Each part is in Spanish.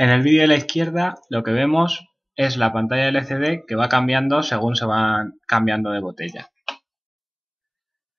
En el vídeo de la izquierda lo que vemos es la pantalla LCD que va cambiando según se van cambiando de botella.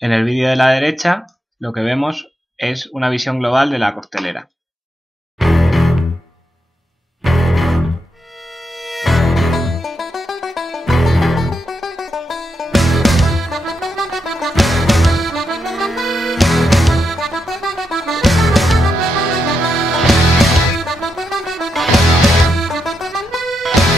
En el vídeo de la derecha lo que vemos es una visión global de la coctelera.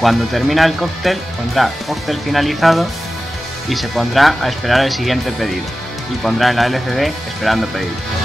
Cuando termina el cóctel pondrá cóctel finalizado y se pondrá a esperar el siguiente pedido y pondrá en la LCD esperando pedido.